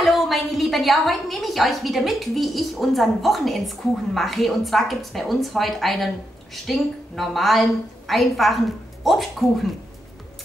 Hallo, meine Lieben. Ja, heute nehme ich euch wieder mit, wie ich unseren Wochenendskuchen mache. Und zwar gibt es bei uns heute einen stinknormalen, einfachen Obstkuchen.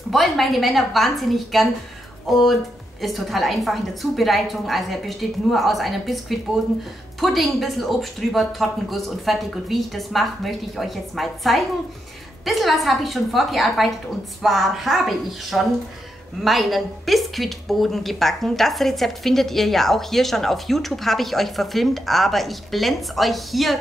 Wollen meine Männer wahnsinnig gern und ist total einfach in der Zubereitung. Also er besteht nur aus einem Biskuitboden, Pudding, ein bisschen Obst drüber, Tortenguss und fertig. Und wie ich das mache, möchte ich euch jetzt mal zeigen. Ein bisschen was habe ich schon vorgearbeitet und zwar habe ich schon meinen Biskuitboden gebacken. Das Rezept findet ihr ja auch hier schon auf YouTube, habe ich euch verfilmt, aber ich blende es euch hier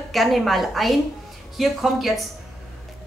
gerne mal ein. Hier kommt jetzt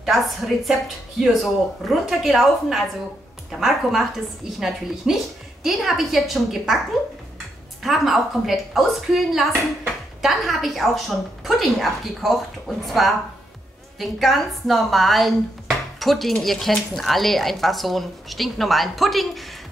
das Rezept hier so runtergelaufen, also der Marco macht es, ich natürlich nicht. Den habe ich jetzt schon gebacken, haben auch komplett auskühlen lassen. Dann habe ich auch schon Pudding abgekocht und zwar den ganz normalen Pudding, ihr kennt ihn alle, einfach so einen stinknormalen Pudding,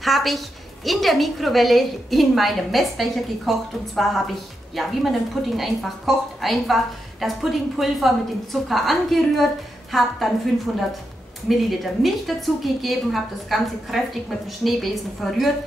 habe ich in der Mikrowelle in meinem Messbecher gekocht. Und zwar habe ich, ja, wie man einen Pudding einfach kocht, einfach das Puddingpulver mit dem Zucker angerührt, habe dann 500 Milliliter Milch dazugegeben, habe das Ganze kräftig mit dem Schneebesen verrührt,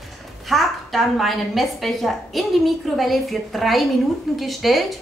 habe dann meinen Messbecher in die Mikrowelle für drei Minuten gestellt.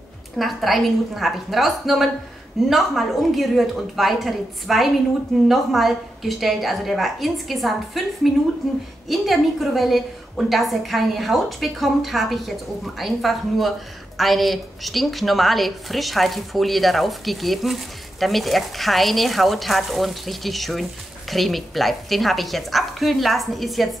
Nach drei Minuten habe ich ihn rausgenommen nochmal umgerührt und weitere zwei Minuten nochmal gestellt. Also der war insgesamt fünf Minuten in der Mikrowelle und dass er keine Haut bekommt, habe ich jetzt oben einfach nur eine stinknormale Frischhaltefolie darauf gegeben, damit er keine Haut hat und richtig schön cremig bleibt. Den habe ich jetzt abkühlen lassen, ist jetzt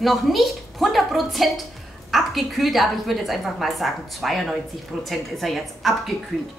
noch nicht 100% abgekühlt, aber ich würde jetzt einfach mal sagen, 92% ist er jetzt abgekühlt.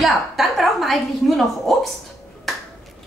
Ja, dann brauchen wir eigentlich nur noch Obst.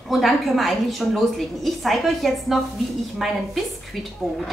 Und dann können wir eigentlich schon loslegen. Ich zeige euch jetzt noch, wie ich meinen Biskuitboden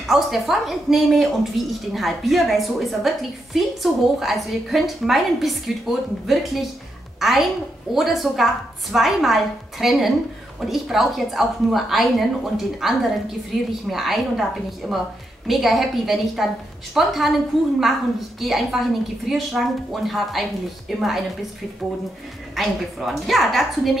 aus der Form entnehme und wie ich den halbiere, weil so ist er wirklich viel zu hoch. Also ihr könnt meinen Biskuitboden wirklich ein oder sogar zweimal trennen. Und ich brauche jetzt auch nur einen und den anderen gefriere ich mir ein und da bin ich immer mega happy, wenn ich dann spontanen Kuchen mache und ich gehe einfach in den Gefrierschrank und habe eigentlich immer einen Biskuitboden eingefroren. Ja, dazu nehme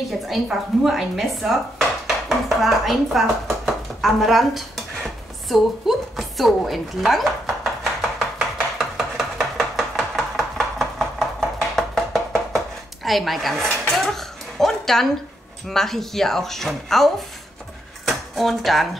ich jetzt einfach nur ein Messer und fahre einfach am Rand so, so entlang. Einmal ganz durch und dann mache ich hier auch schon auf und dann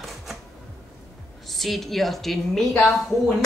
seht ihr den mega hohen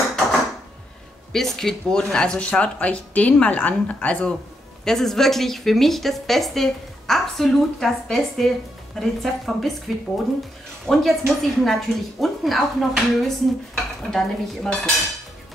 Biskuitboden. Also schaut euch den mal an. Also das ist wirklich für mich das Beste, absolut das beste Rezept vom Biskuitboden. Und jetzt muss ich ihn natürlich unten auch noch lösen. Und dann nehme ich immer so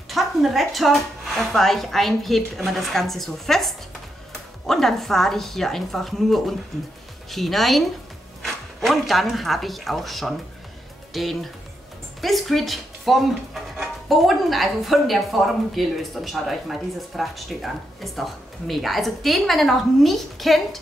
Tottenretter. Da fahre ich ein, hebt immer das Ganze so fest. Und dann fahre ich hier einfach nur unten hinein. Und dann habe ich auch schon den Biskuit vom Boden, also von der Form gelöst. Und schaut euch mal dieses Prachtstück an. Ist doch mega. Also den, wenn ihr noch nicht kennt,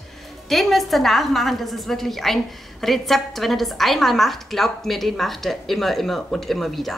den müsst ihr nachmachen. Das ist wirklich ein Rezept. Wenn ihr das einmal macht, glaubt mir, den macht ihr immer, immer und immer wieder.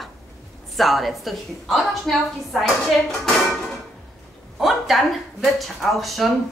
So, jetzt tue ich den auch noch schnell auf die Seite. Und dann wird auch schon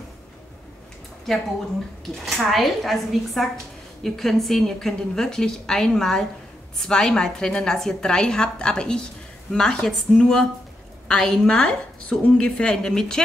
der Boden geteilt. Also wie gesagt, ihr könnt sehen, ihr könnt ihn wirklich einmal zweimal trennen, dass ihr drei habt, aber ich mache jetzt nur einmal, so ungefähr in der Mitte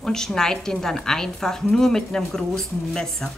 und schneide den dann einfach nur mit einem großen Messer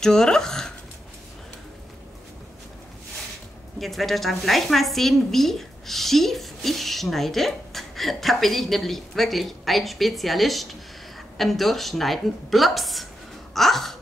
durch. Jetzt werdet ihr dann gleich mal sehen, wie schief ich schneide. Da bin ich nämlich wirklich ein Spezialist im Durchschneiden. Blups. Ach,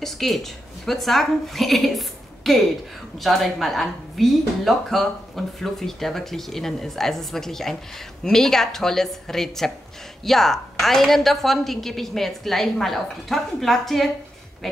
es geht. Ich würde sagen, es geht. Und schaut euch mal an, wie locker und fluffig der wirklich innen ist. Also es ist wirklich ein mega tolles Rezept. Ja, einen davon, den gebe ich mir jetzt gleich mal auf die Tortenplatte,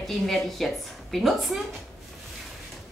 den werde ich jetzt benutzen.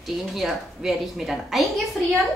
Den hier werde ich mir dann eingefrieren.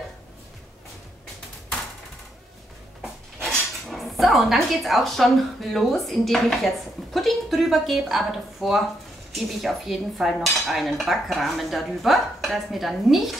So, und dann geht es auch schon los, indem ich jetzt Pudding drüber gebe, aber davor gebe ich auf jeden Fall noch einen Backrahmen darüber, dass mir dann nicht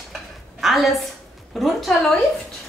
alles runterläuft.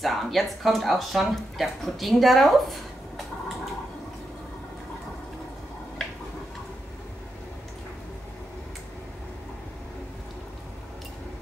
So, und jetzt kommt auch schon der Pudding darauf.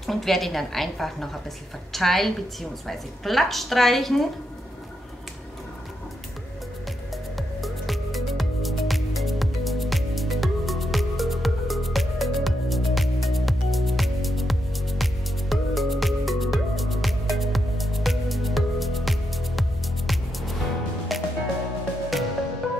Und werde ihn dann einfach noch ein bisschen verteilen bzw. glatt streichen.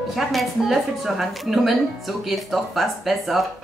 Ich habe mir jetzt einen Löffel zur Hand genommen, so geht es doch fast besser.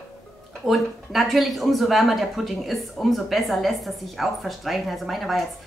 Und natürlich, umso wärmer der Pudding ist, umso besser lässt er sich auch verstreichen. Also meiner war jetzt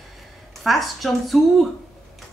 fast schon zu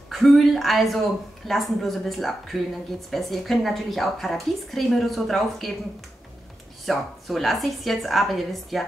kühl, also lassen bloß ein bisschen abkühlen, dann geht es besser. Ihr könnt natürlich auch Paradiescreme oder so drauf geben. So, so lasse ich es jetzt, aber ihr wisst ja,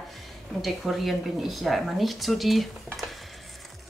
im Dekorieren bin ich ja immer nicht so die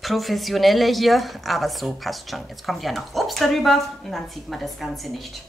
Professionelle hier, aber so passt schon. Jetzt kommt ja noch Obst darüber und dann sieht man das Ganze nicht.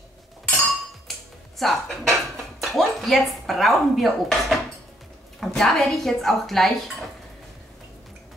So, und jetzt brauchen wir Obst. Und da werde ich jetzt auch gleich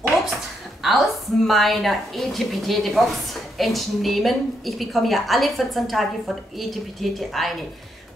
Obst aus meiner Etepetete Box entnehmen. Ich bekomme ja alle 14 Tage von Etepetete eine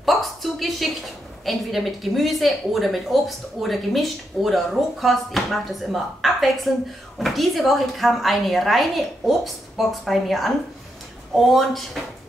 Box zugeschickt. Entweder mit Gemüse oder mit Obst oder gemischt oder Rohkost. Ich mache das immer abwechselnd. Und diese Woche kam eine reine Obstbox bei mir an. Und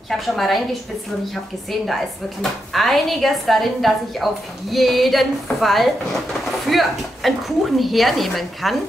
ich habe schon mal reingespitzelt und ich habe gesehen, da ist wirklich einiges darin, das ich auf jeden Fall für einen Kuchen hernehmen kann.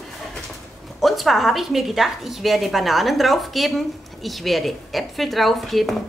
Und zwar habe ich mir gedacht, ich werde Bananen draufgeben, ich werde Äpfel draufgeben,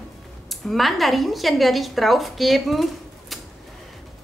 Mandarinchen werde ich draufgeben,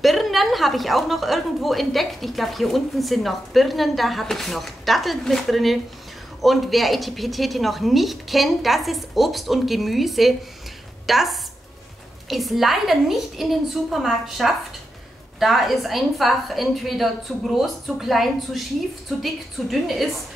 Birnen habe ich auch noch irgendwo entdeckt. Ich glaube, hier unten sind noch Birnen, da habe ich noch Datteln mit drin. Und wer Etipetete noch nicht kennt, das ist Obst und Gemüse das es leider nicht in den Supermarkt schafft, da es einfach entweder zu groß, zu klein, zu schief, zu dick, zu dünn ist.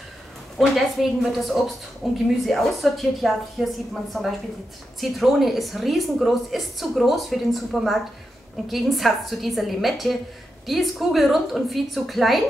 Und deswegen wird das Obst und Gemüse aussortiert. Ja, hier sieht man zum Beispiel, die Zitrone ist riesengroß, ist zu groß für den Supermarkt. Im Gegensatz zu dieser Limette, die ist kugelrund und viel zu klein.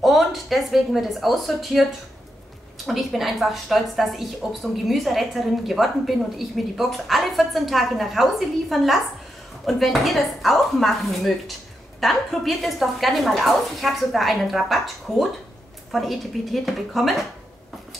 Und deswegen wird es aussortiert und ich bin einfach stolz, dass ich Obst- und Gemüseretterin geworden bin und ich mir die Box alle 14 Tage nach Hause liefern lasse. Und wenn ihr das auch machen mögt, dann probiert es doch gerne mal aus. Ich habe sogar einen Rabattcode von Etepetete bekommen.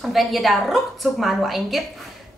Und wenn ihr da ruckzuck mal nur eingibt,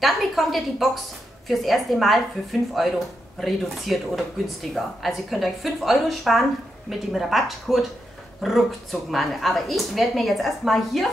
dann bekommt ihr die Box fürs erste Mal für 5 Euro reduziert oder günstiger. Also ihr könnt euch 5 Euro sparen mit dem Rabattcode ruckzuck mal. Aber ich werde mir jetzt erstmal hier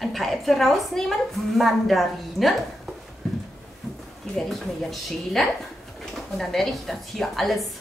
ein paar Äpfel rausnehmen, Mandarinen, die werde ich mir jetzt schälen und dann werde ich das hier alles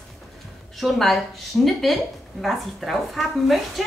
schon mal schnippeln, was ich drauf haben möchte.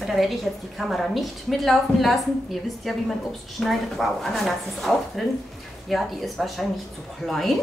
Da werde ich jetzt die Kamera nicht mitlaufen lassen. Ihr wisst ja, wie man Obst schneidet. Wow, Ananas ist auch drin. Ja, die ist wahrscheinlich zu klein.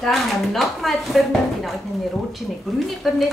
Da haben wir nochmal Birnen. Genau, ich nehme eine rote, eine grüne Birne.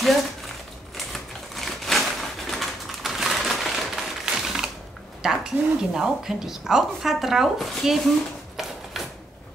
Hier Datteln, genau, könnte ich auch ein paar drauf geben.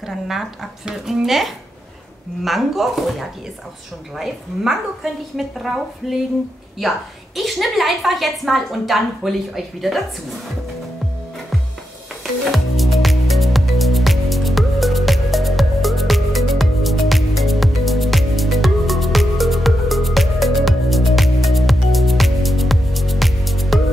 Granatapfel, ne. Mango, oh ja, die ist auch schon reif. Mango könnte ich mit drauflegen. Ja, ich schnippel einfach jetzt mal und dann hole ich euch wieder dazu.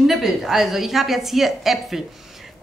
Geschnippelt. Also ich habe jetzt hier Äpfel,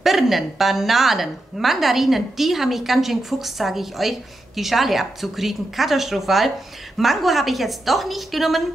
Birnen, Bananen, Mandarinen. Die haben mich ganz schön gefuchst, sage ich euch, die Schale abzukriegen. Katastrophal. Mango habe ich jetzt doch nicht genommen.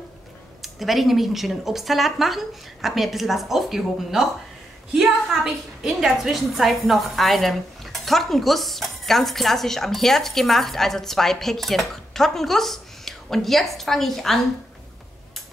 Da werde ich nämlich einen schönen Obstsalat machen. Habe mir ein bisschen was aufgehoben noch. Hier habe ich in der Zwischenzeit noch einen Tortenguss, ganz klassisch am Herd gemacht. Also zwei Päckchen Tortenguss. Und jetzt fange ich an,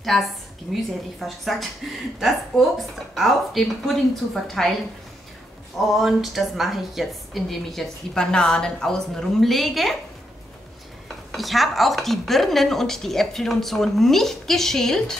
das Gemüse hätte ich fast gesagt, das Obst auf dem Pudding zu verteilen. Und das mache ich jetzt, indem ich jetzt die Bananen außen rumlege. Ich habe auch die Birnen und die Äpfel und so nicht geschält,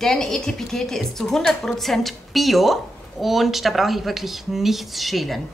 denn Etepetete ist zu 100% Bio und da brauche ich wirklich nichts schälen.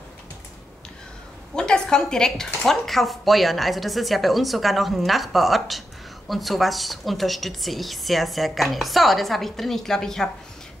Und das kommt direkt von Kaufbeuern, also das ist ja bei uns sogar noch ein Nachbarort. Und sowas unterstütze ich sehr, sehr gerne. So, das habe ich drin. Ich glaube, ich habe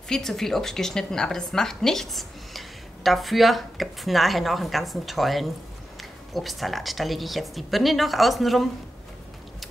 viel zu viel Obst geschnitten, aber das macht nichts. Dafür gibt es nachher noch einen ganzen tollen Obstsalat. Da lege ich jetzt die Birne noch außen rum.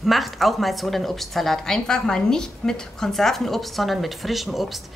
Macht auch mal so einen Obstsalat. Einfach mal nicht mit Konservenobst, sondern mit frischem Obst.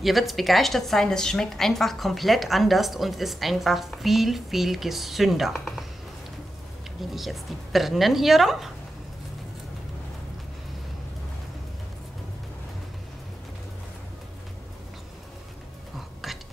Ihr werdet begeistert sein. Es schmeckt einfach komplett anders und ist einfach viel, viel gesünder. Lege ich jetzt die Birnen hier rum.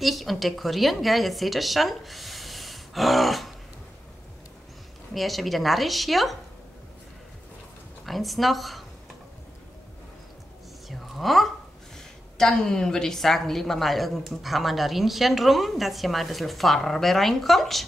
Ich und dekorieren, gell? Ihr seht es schon. Oh. Wer ist schon wieder narrisch hier? Eins noch. Ja. Dann würde ich sagen, legen wir mal irgendein paar Mandarinchen rum, dass hier mal ein bisschen Farbe reinkommt.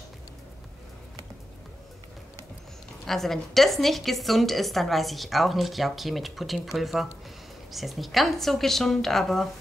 Also wenn das nicht gesund ist, dann weiß ich auch nicht. Ja, okay, mit Puddingpulver ist jetzt nicht ganz so gesund, aber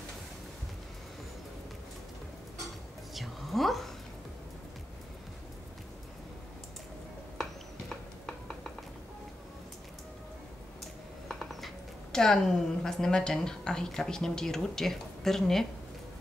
Dann, was nehmen wir denn? Ach, ich glaube, ich nehme die rote Birne.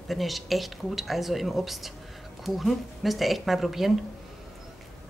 Birne ist echt gut, also im Obstkuchen. Müsst ihr echt mal probieren.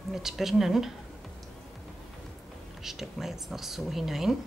Mit Birnen. Stecken wir jetzt noch so hinein.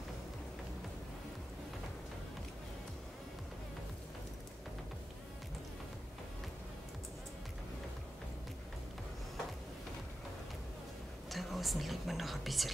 Man noch ein bisschen.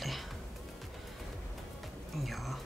Ja,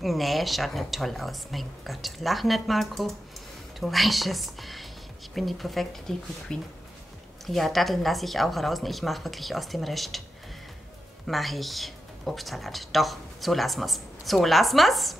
Nee, schaut nicht toll aus. Mein Gott. Lach nicht, Marco. Du weißt es. Ich bin die perfekte Deko-Queen. Ja, Datteln lasse ich auch raus. Und ich mache wirklich aus dem Rest, mache ich Obstsalat. Doch, so lassen wir es. So lassen wir es.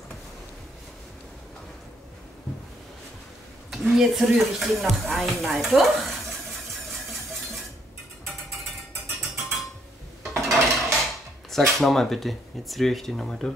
Jetzt rühre ich den noch einmal durch. Sag's nochmal bitte. Jetzt rühre ich den nochmal durch.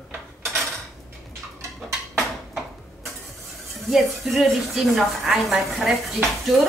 Jetzt rühre ich den noch einmal kräftig durch.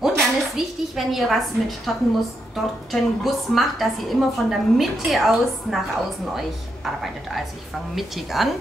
Und dann ist wichtig, wenn ihr was mit Tortenguss macht, dass ihr immer von der Mitte aus nach außen euch arbeitet. Also ich fange mittig an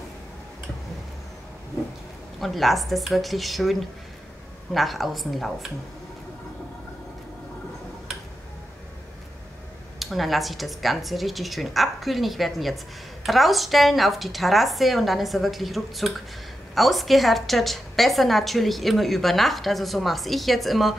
und lasst es wirklich schön nach außen laufen. Und dann lasse ich das Ganze richtig schön abkühlen. Ich werde ihn jetzt rausstellen auf die Terrasse und dann ist er wirklich ruckzuck ausgehärtet. Besser natürlich immer über Nacht, also so mache ich jetzt immer.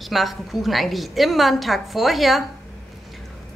Ich mache den Kuchen eigentlich immer einen Tag vorher.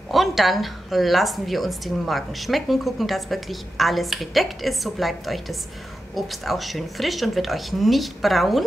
Und dann lassen wir uns den morgen schmecken, gucken, dass wirklich alles bedeckt ist. So bleibt euch das Obst auch schön frisch und wird euch nicht braun.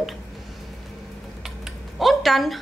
Und dann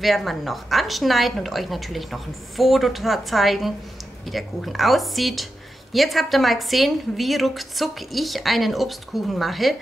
werden wir noch anschneiden und euch natürlich noch ein Foto zeigen, wie der Kuchen aussieht. Jetzt habt ihr mal gesehen, wie ruckzuck ich einen Obstkuchen mache.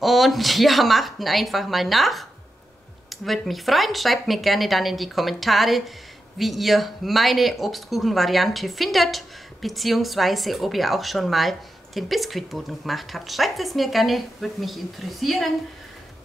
Und ja, macht ihn einfach mal nach. Würde mich freuen. Schreibt mir gerne dann in die Kommentare, wie ihr meine Obstkuchen-Variante findet. Beziehungsweise, ob ihr auch schon mal den Biskuitboden gemacht habt. Schreibt es mir gerne, würde mich interessieren.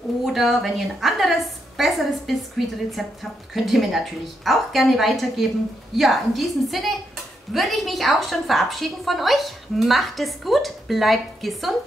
Oder wenn ihr ein anderes besseres Biskuitrezept habt, könnt ihr mir natürlich auch gerne weitergeben. Ja, in diesem Sinne würde ich mich auch schon verabschieden von euch. Macht es gut, bleibt gesund.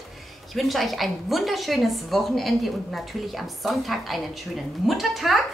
Ich wünsche euch ein wunderschönes Wochenende und natürlich am Sonntag einen schönen Muttertag.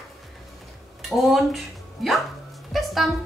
Und ja, bis dann.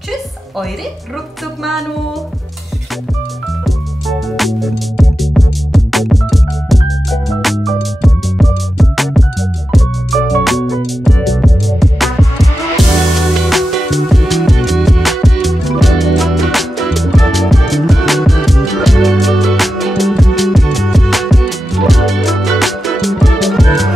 Tschüss, eure Ruckzuck Manu.